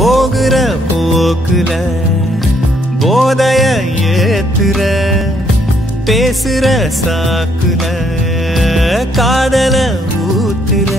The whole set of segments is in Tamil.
போகிற போக்குல போதைய ஏத்துற பேசுற சாக்குல காதல ஊத்துற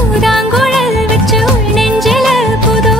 ஊதாங்குழல் வச்சு நெஞ்சில புது.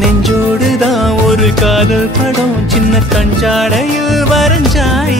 நெஞ்சோடுதான் ஒரு காதல் படம் சின்ன கஞ்சாடையில் வரைஞ்சாயே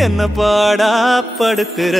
என்ன பாடா படுத்துற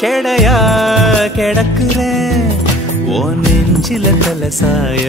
கெடையா கிடக்குற? ஓ நெஞ்சில தலசாய